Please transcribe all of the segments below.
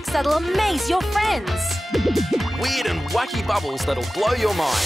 Coming up, magic tricks that'll amaze your friends. Weird and wacky bubbles that'll blow your mind.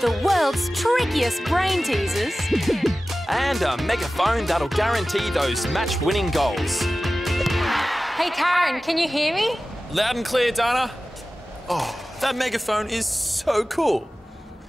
The world's trickiest brain teasers. And a megaphone that'll guarantee those match-winning goals. Hey, Karen, can you hear me? Loud and clear, Dana. Oh, that megaphone is so cool.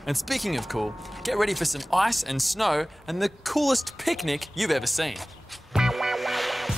And speaking of cool, get ready for some ice and snow and the coolest picnic you've ever seen.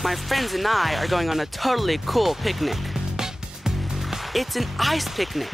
My friends and I are going on a totally cool picnic. It's an ice picnic.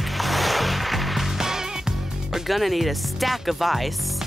We're gonna need a stack of ice.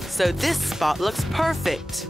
So this spot looks perfect.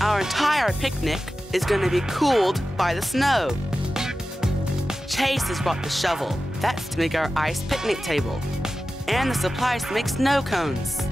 Our entire picnic is gonna be cooled by the snow. Chase has brought the shovel. That's to make our ice picnic table. And the supplies to make snow cones.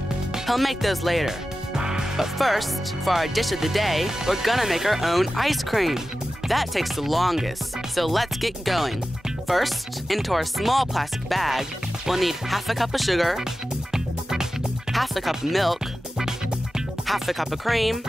He'll make those later. But first, for our dish of the day, we're gonna make our own ice cream. That takes the longest, so let's get going. First, into our small plastic bag, we'll need half a cup of sugar, half a cup of milk, half a cup of cream,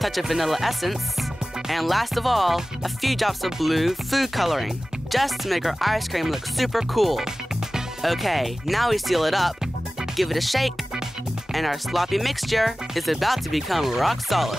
touch of vanilla essence, and last of all, a few drops of blue food coloring, just to make our ice cream look super cool. Okay, now we seal it up, give it a shake, and our sloppy mixture is about to become rock solid.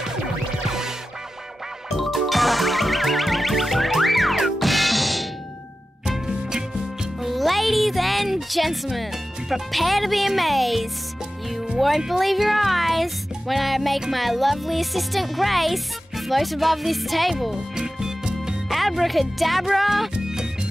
Ladies and gentlemen, prepare to be amazed. You won't believe your eyes when I make my lovely assistant Grace float above this table. Abracadabra,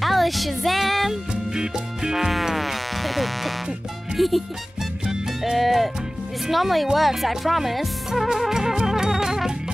Alice Shazam. uh, this normally works, I promise.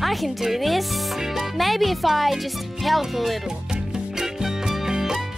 I can do this. Maybe if I just help a little.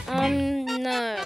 Um, no.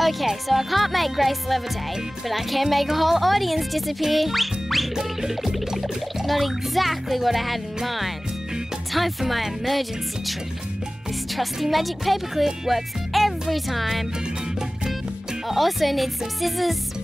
Okay, so I can't make Grace levitate, but I can make a whole audience disappear. Not exactly what I had in mind. Time for my emergency trick. This trusty magic paperclip works every time. I also need some scissors,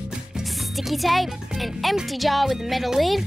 sticky tape, an empty jar with a metal lid,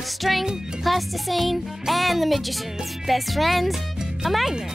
string, plasticine, and the magician's best friend, a magnet.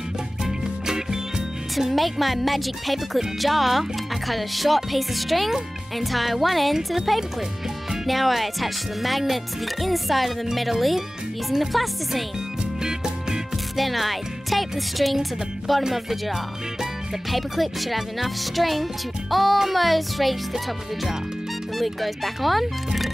To make my magic paperclip jar, I cut a short piece of string and tie one end to the paperclip. Now I attach the magnet to the inside of the metal lid using the plasticine. Then I tape the string to the bottom of the jar. The paperclip should have enough string to almost reach the top of the jar. Lid goes back on,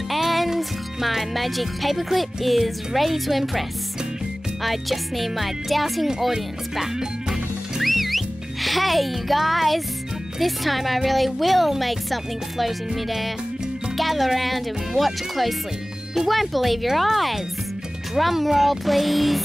and my magic paperclip is ready to impress. I just need my doubting audience back. Hey, you guys! This time I really will make something float in midair. Gather around and watch closely. You won't believe your eyes. Drum roll, please.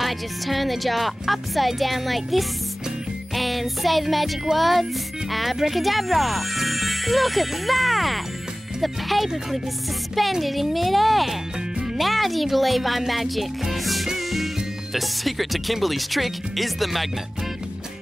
I just turn the jar upside down like this and say the magic words abracadabra. Look at that! The paperclip is suspended in midair. Now do you believe I'm magic? The secret to Kimberly's trick is the magnet.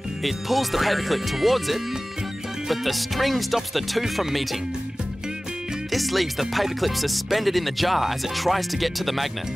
It pulls the paperclip towards it, but the string stops the two from meeting. This leaves the paperclip suspended in the jar as it tries to get to the magnet.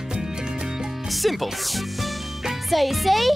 Simple. So you see,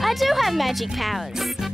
I do have magic powers.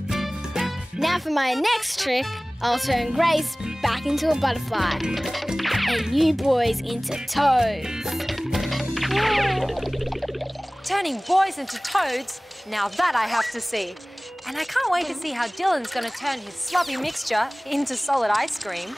Now for my next trick, I'll turn Grace back into a butterfly and you boys into toads. Turning boys into toads? Now that I have to see. And I can't wait to see how Dylan's going to turn his sloppy mixture into solid ice cream.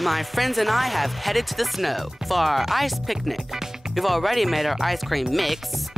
My friends and I have headed to the snow for our ice picnic. We've already made our ice cream mix.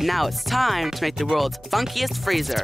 Now it's time to make the world's funkiest freezer.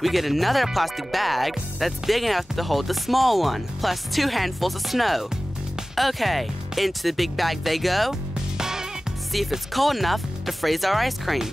We get another plastic bag that's big enough to hold the small one, plus two handfuls of snow. Okay, into the big bag they go. See if it's cold enough to freeze our ice cream.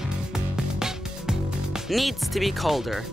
Needs to be colder.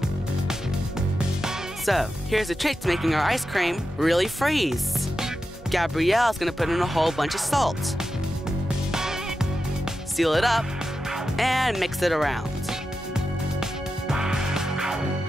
So, here's a trick to making our ice cream really freeze. Gabrielle's gonna put in a whole bunch of salt. Seal it up and mix it around.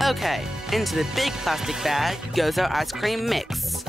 Okay, into the big plastic bag goes our ice cream mix.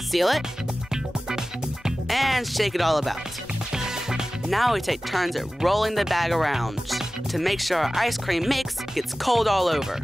Seal it and shake it all about. Now we take turns at rolling the bag around to make sure our ice cream mix gets cold all over.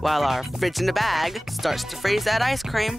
While our fridge in the bag starts to freeze that ice cream,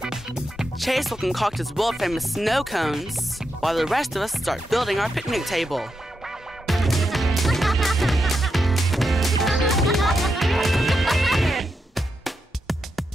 Chase will concoct his world famous snow cones while the rest of us start building our picnic table.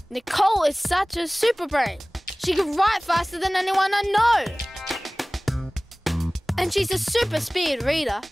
Nicole is such a super brain. She can write faster than anyone I know. And she's a super speed reader.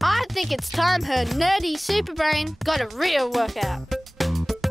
I think it's time her nerdy super brain got a real workout.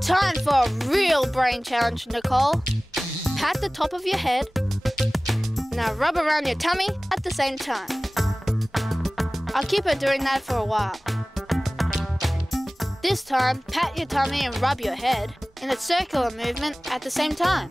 Time for a real brain challenge, Nicole. Pat the top of your head. Now rub around your tummy at the same time. I'll keep her doing that for a while. This time, pat your tummy and rub your head in a circular movement at the same time.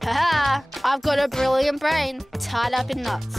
Haha, I've got a brilliant brain tied up in knots.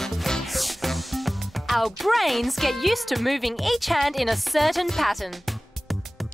Our brains get used to moving each hand in a certain pattern.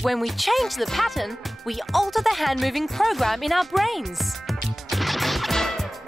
When we change the pattern, we alter the hand moving program in our brains.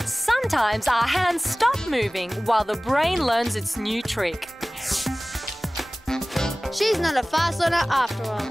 Sometimes our hands stop moving while the brain learns its new trick. She's not a fast learner after all.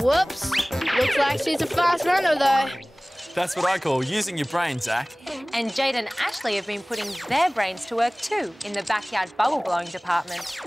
Whoops. Looks like she's a fast runner though. That's what I call using your brain, Zach. And Jade and Ashley have been putting their brains to work too in the backyard bubble blowing department.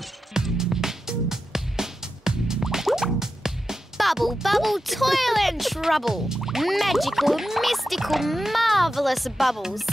Bubble, bubble, toil and trouble. Magical, mystical, marvellous bubbles.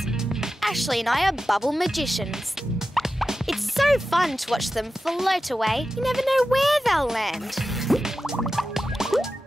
Ashley and I are bubble magicians. It's so fun to watch them float away. You never know where they'll land.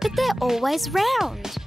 But they're always round.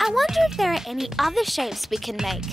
I wonder if there are any other shapes we can make.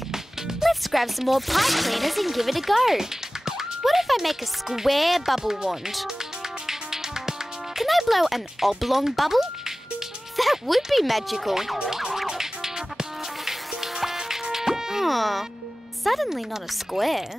Let's grab some more pipe cleaners and give it a go. What if I make a square bubble wand? Can I blow an oblong bubble? That would be magical. Oh, suddenly not a square.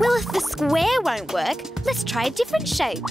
Well, if the square won't work, let's try a different shape.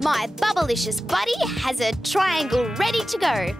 My Bubblicious buddy has a triangle ready to go.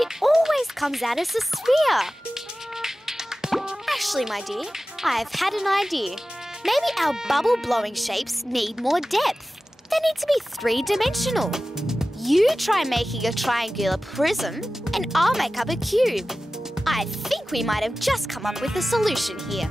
It always comes out as a sphere. Ashley, my dear, I've had an idea. Maybe our bubble blowing shapes need more depth. They need to be three dimensional. You try making a triangular prism, and I'll make up a cube. I think we might have just come up with a solution here.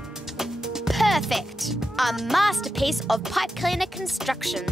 Perfect! A masterpiece of pipe cleaner construction.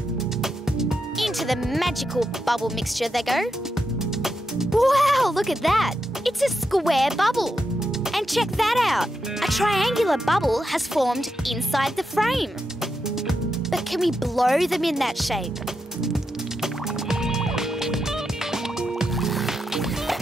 Into the magical bubble mixture they go. Wow, look at that! It's a square bubble. And check that out! A triangular bubble has formed inside the frame. But can we blow them in that shape?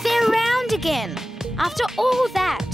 They're round again. After all that.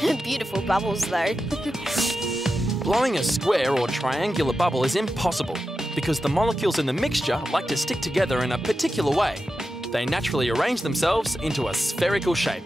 Beautiful bubbles, though. Blowing a square or triangular bubble is impossible because the molecules in the mixture like to stick together in a particular way. They naturally arrange themselves into a spherical shape.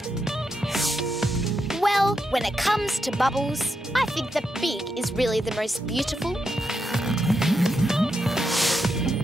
When it comes to bubbles, I think the big is really the most beautiful.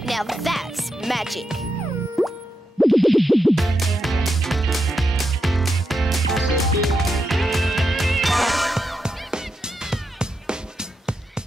Now that's magic.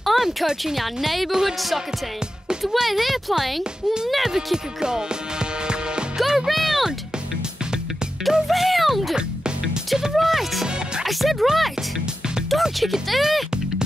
I'm coaching our neighbourhood soccer team. With the way they're playing, we'll never kick a goal. Go round! Go round! To the right! Said right! Don't kick it there!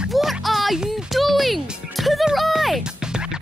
What are you doing? To the right!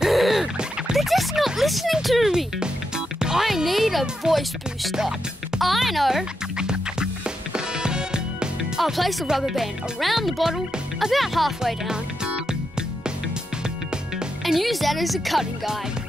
They're just not listening to me! I need a voice booster. I know. I'll place a rubber band around the bottle about halfway down and use that as a cutting guide.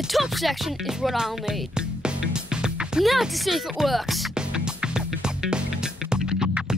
The top section is what I'll need. Now to see if it works.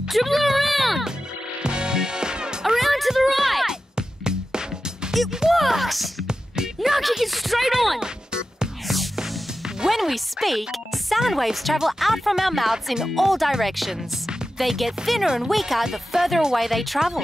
Dribble around! Around to the right! It works! Now kick it straight on. When we speak, sound waves travel out from our mouths in all directions. They get thinner and weaker the further away they travel.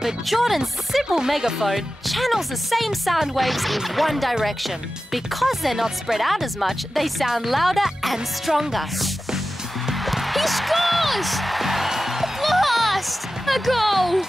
But Jordan's simple megaphone channels the same sound waves in one direction. Because they're not spread out as much, they sound louder and stronger. He scores! A blast! A goal!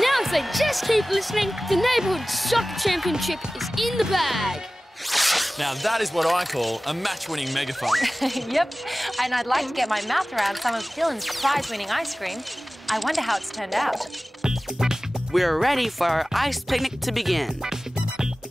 Now, if they just keep listening, the neighbourhood soccer championship is in the bag. Now that is what I call a match-winning megaphone. yep, and I'd like to get my mouth around some of Dylan's prize-winning ice cream. I wonder how it's turned out. We're ready for our ice picnic to begin.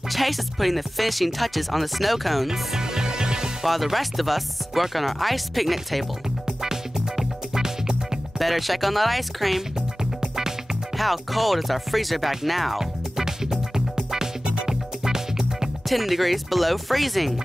Chase is putting the finishing touches on the snow cones, while the rest of us work on our ice picnic table. Better check on that ice cream. How cold is our freezer bag now? 10 degrees below freezing.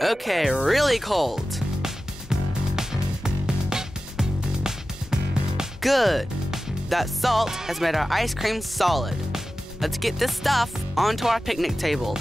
Okay, really cold. Good. That salt has made our ice cream solid. Let's get this stuff onto our picnic table.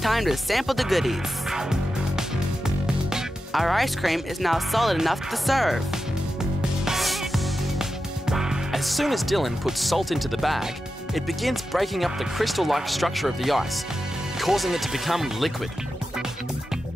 Time to sample the goodies. Our ice cream is now solid enough to serve. As soon as Dylan puts salt into the bag, it begins breaking up the crystal-like structure of the ice, causing it to become liquid.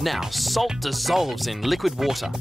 Now, salt dissolves in liquid water.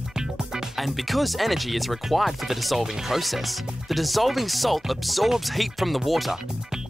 And because energy is required for the dissolving process, the dissolving salt absorbs heat from the water,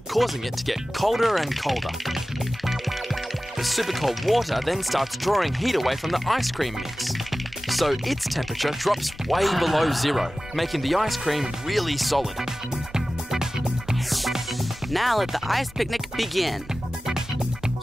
causing it to get colder and colder. The super cold water then starts drawing heat away from the ice cream mix. So its temperature drops way below zero, making the ice cream really solid. Now let the ice picnic begin.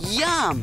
Yum!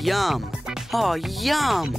Yum! Oh, yum!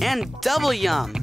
And double yum!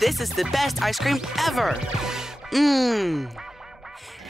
This is the best ice cream ever! Mmm!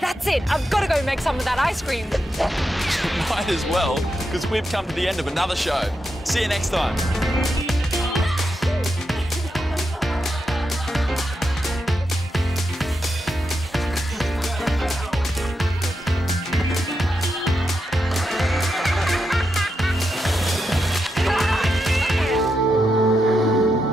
That's it. I've got to go make some of that ice cream. Might as well, because we've come to the end of another show. See you next time.